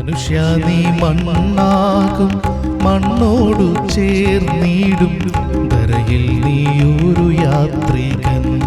മനുഷ്യ നീ മണ്ണാകും മണ്ണോടു ചേർന്നിടും. ധരയിൽ നീയൊരു യാത്രികൻ.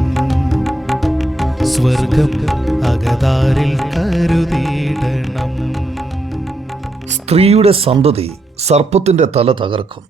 സ്വർഗം അകതാരിൽ കരുതിയിടണം. സ്ത്രീയുടെ സന്തതി സർപ്പത്തിന്റെ തല തകർക്കും.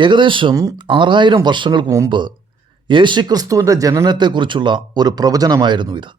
ഏകദേശം ആറായിരം വർഷങ്ങൾക്ക് മുമ്പ് യേശുക്രിസ്തുവിന്റെ ജനനത്തെക്കുറിച്ചുള്ള ഒരു പ്രവചനമായിരുന്നു ഇത്.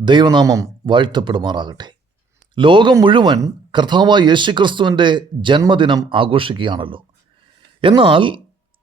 ദൈവനാമം വാഴ്ത്തപ്പെടുമാറാകട്ടെ. ലോകം മുഴുവൻ കർത്താവായ യേശുക്രിസ്തുവിന്റെ ജന്മദിനം ആഘോഷിക്കുകയാണല്ലോ. എന്നാൽ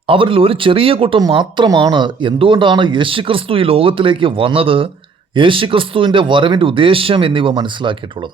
അവരിൽ ഒരു ചെറിയ കൂട്ടം മാത്രമാണ് എന്തുകൊണ്ടാണ് യേശുക്രിസ്തു ഈ ലോകത്തിലേക്ക് വന്നത്? യേശുക്രിസ്തുവിന്റെ വരവിന്റെ ഉദ്ദേശ്യം എന്നിവ മനസ്സിലാക്കിയിട്ടുള്ളത്.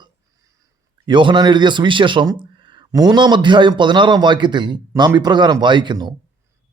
യോഹനാൻ എഴുതിയ സുവിശേഷം മൂന്നാം അധ്യായം പതിനാറാം വാക്യത്തിൽ നാം ഇപ്രകാരം വായിക്കുന്നു.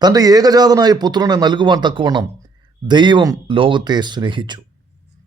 തന്റെ ഏകജാതനായ പുത്രനെ നൽകുവാൻ തക്കവണ്ണം ദൈവം ലോകത്തെ സ്നേഹിച്ചു.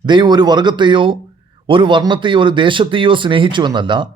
ദൈവം ഒരു വർഗത്തെയോ ഒരു വർണത്തെയോ ഒരു ദേശത്തെയോ സ്നേഹിച്ചു എന്നല്ല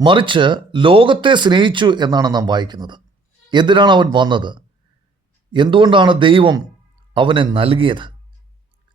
മറിച്ച് ലോകത്തെ സ്നേഹിച്ചു എന്നാണ് നാം വായിക്കുന്നത്. എന്തിനാണ് അവൻ വന്നത്? എന്തുകൊണ്ടാണ് ദൈവം അവനെ നൽകിയത്?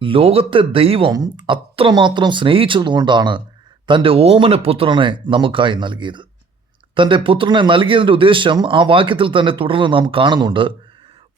ലോകത്തെ ദൈവം അത്രമാത്രം സ്നേഹിച്ചതുകൊണ്ടാണ് തന്റെ ഓമന പുത്രനെ നമുക്കായി നൽകിയത്. തന്റെ പുത്രനെ നൽകിയതിന്റെ ഉദ്ദേശം ആ വാക്യത്തിൽ തന്നെ തുടർന്ന് നാം കാണുന്നുണ്ട്.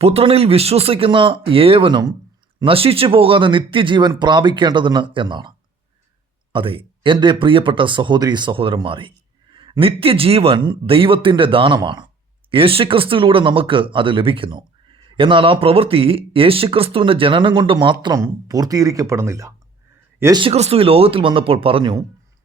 പുത്രനിൽ വിശ്വസിക്കുന്ന ഏവനും നശിച്ചു പോകാതെ നിത്യജീവൻ പ്രാപിക്കേണ്ടതിന് എന്നാണ്. അതെ എന്റെ പ്രിയപ്പെട്ട സഹോദരി സഹോദരന്മാരെ നിത്യജീവൻ ദൈവത്തിന്റെ ദാനമാണ്. യേശുക്രിസ്തുവിലൂടെ നമുക്ക് അത് ലഭിക്കുന്നു. എന്നാൽ ആ പ്രവൃത്തി യേശുക്രിസ്തുവിന്റെ ജനനം കൊണ്ട് മാത്രം പൂർത്തീകരിക്കപ്പെടുന്നില്ല. യേശുക്രിസ്തു ഈ ലോകത്തിൽ വന്നപ്പോൾ പറഞ്ഞു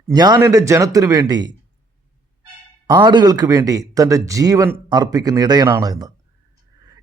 ഞാൻ എന്റെ ജനത്തിനു വേണ്ടി ആടുകൾക്ക് വേണ്ടി തന്റെ ജീവൻ അർപ്പിക്കുന്ന ഇടയനാണ് എന്ന്.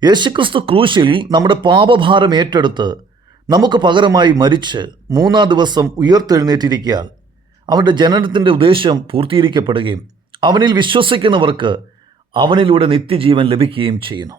യേശുക്രിസ്തു ക്രൂശിൽ നമ്മുടെ പാപഭാരം ഏറ്റെടുത്ത് നമുക്ക് പകരമായി മരിച്ച് മൂന്നാം ദിവസം ഉയർത്തെഴുന്നേറ്റിരിക്കാൻ അവന്റെ ജനനത്തിന്റെ ഉദ്ദേശം പൂർത്തീകരിക്കപ്പെടുകയും അവനിൽ വിശ്വസിക്കുന്നവർക്ക് അവനിലൂടെ നിത്യജീവൻ ലഭിക്കുകയും ചെയ്യുന്നു.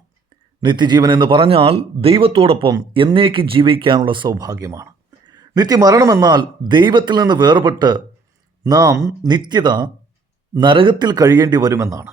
നിത്യജീവൻ എന്ന് പറഞ്ഞാൽ ദൈവത്തോടൊപ്പം എന്നേക്ക് ജീവിക്കാനുള്ള സൗഭാഗ്യമാണ്. നിത്യമരണമെന്നാൽ ദൈവത്തിൽ നിന്ന് വേർപെട്ട് നാം നിത്യത നരകത്തിൽ കഴിയേണ്ടി വരുമെന്നാണ്.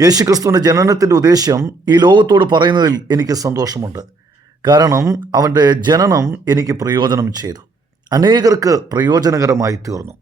യേശുക്രിസ്തുവിന്റെ ജനനത്തിന്റെ ഉദ്ദേശ്യം ഈ ലോകത്തോട് പറയുന്നതിൽ എനിക്ക് സന്തോഷമുണ്ട്. കാരണം അവന്റെ ജനനം എനിക്ക് പ്രയോജനം ചെയ്തു. അനേകർക്ക് പ്രയോജനകരമായി തീർന്നു.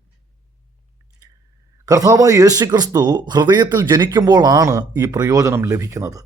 കർത്താവായ യേശുക്രിസ്തു ഹൃദയത്തിൽ ജനിക്കുമ്പോഴാണ് ഈ പ്രയോജനം ലഭിക്കുന്നത്.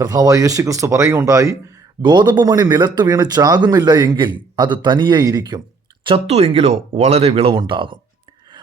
കർത്താവായ യേശുക്രിസ്തു പറയുകയുണ്ടായി ഗോതമ്പ് മണി നിലത്ത് വീണ് ചാകുന്നില്ല എങ്കിൽ അത് തനിയെ ഇരിക്കും. ചത്തു എങ്കിലോ വളരെ വിളവുണ്ടാകും.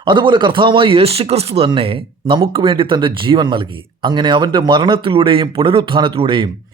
അതുപോലെ കർത്താവായ യേശുക്രിസ്തു തന്നെ നമുക്ക് വേണ്ടി തന്റെ ജീവൻ നൽകി. അങ്ങനെ അവന്റെ മരണത്തിലൂടെയും പുനരുത്ഥാനത്തിലൂടെയും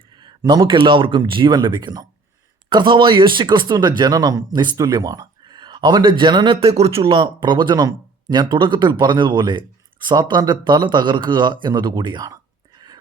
നമുക്കെല്ലാവർക്കും ജീവൻ ലഭിക്കുന്നു. കർത്താവായ യേശുക്രിസ്തുവിന്റെ ജനനം നിസ്തുല്യമാണ്. അവന്റെ ജനനത്തെക്കുറിച്ചുള്ള പ്രവചനം ഞാൻ തുടക്കത്തിൽ പറഞ്ഞതുപോലെ സാത്താന്റെ തല തകർക്കുക എന്നതുകൂടിയാണ്.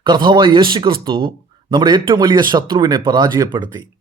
കർത്താവായ യേശുക്രിസ്തു നമ്മുടെ ഏറ്റവും വലിയ ശത്രുവിനെ പരാജയപ്പെടുത്തി.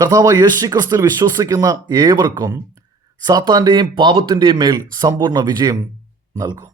കർത്താവ് യേശുക്രിസ്തുവിൽ വിശ്വസിക്കുന്ന ഏവർക്കും സാത്താന്റെയും പാപത്തിന്റെയും മേൽ സമ്പൂർണ വിജയം നൽകും.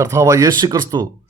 കർത്താവ് യേശുക്രിസ്തു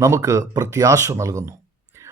നമുക്ക് പ്രത്യാശ നൽകുന്നു.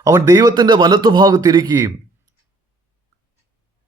അവൻ ദൈവത്തിന്റെ വലത്തുഭാഗത്തിരിക്കുകയും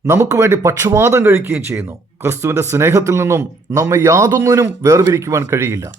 നമുക്ക് വേണ്ടി പക്ഷപാതം കഴിക്കുകയും ചെയ്യുന്നു. ക്രിസ്തുവിന്റെ സ്നേഹത്തിൽ നിന്നും നമ്മെ യാതൊന്നിനും വേർപിരിക്കുവാൻ കഴിയില്ല.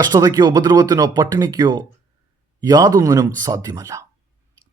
കഷ്ടതയ്ക്കോ ഉപദ്രവത്തിനോ പട്ടിണിക്കോ യാതൊന്നിനും സാധ്യമല്ല.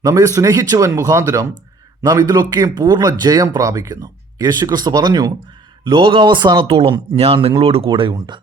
നമ്മെ സ്നേഹിച്ചവൻ മുഖാന്തരം നാം ഇതിലൊക്കെയും പൂർണ ജയം പ്രാപിക്കുന്നു. യേശുക്രിസ്തു പറഞ്ഞു ലോകാവസാനത്തോളം ഞാൻ നിങ്ങളോട് കൂടെയുണ്ട്.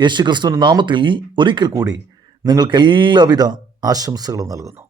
യേശുക്രിസ്തുവിന്റെ നാമത്തിൽ ഒരിക്കൽ കൂടി നിങ്ങൾക്ക് എല്ലാവിധ ആശംസകളും നൽകുന്നു.